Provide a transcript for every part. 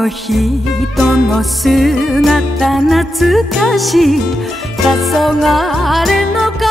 の人の姿懐かしい。黄昏の河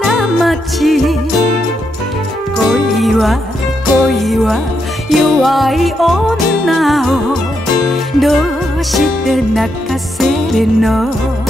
原町恋は恋は弱い女を。どうして泣かせるの？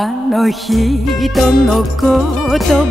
あの人の言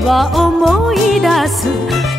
葉思い出す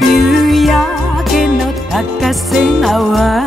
夕焼けの高瀬川。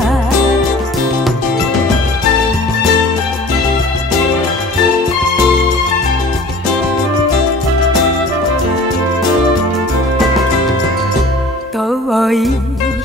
遠い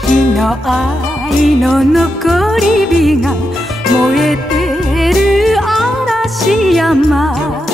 日の愛の残り火が燃えてる嵐山。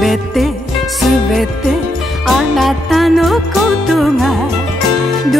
べてすべてあなたのことがど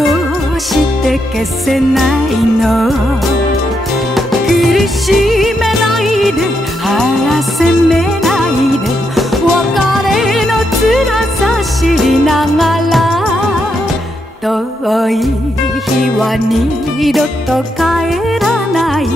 うして消せないの？苦しめないであらせめないで別れの辛さ知りながら遠い日は二度と帰らない。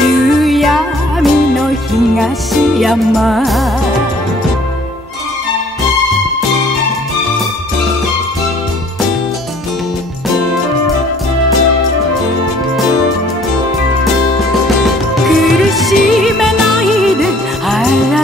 夕闇の東山。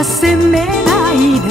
責めないで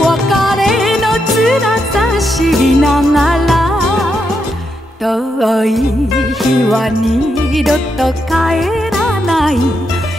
別れの辛さ知りながら遠い日は二度と帰らない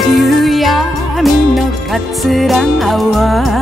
夕闇の桂川